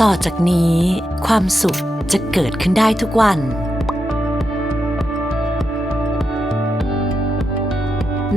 ต่อจากนี้ความสุขจะเกิดขึ้นได้ทุกวัน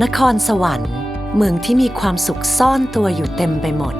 นครสวรรค์ เมืองที่มีความสุขซ่อนตัวอยู่เต็มไปหมด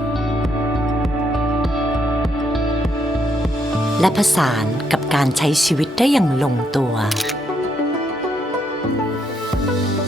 และผสานกับการใช้ชีวิตได้อย่างลงตัว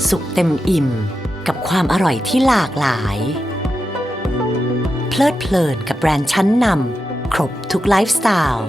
สุขเต็มอิ่มกับความอร่อยที่หลากหลาย ลิดเพลินกับแบรนด์ชั้นนำครบทุกไลฟ์สไตล์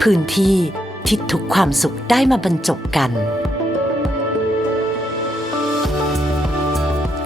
พื้นที่ที่ทุกความสุขได้มาบรรจบกัน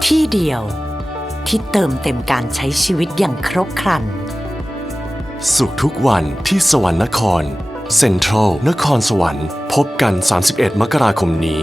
ที่เดียวที่เติมเต็มการใช้ชีวิตอย่างครบครัน สุขทุกวันที่สวรรค์นคร เซ็นทรัลนครสวรรค์ พบกัน 31 มกราคมนี้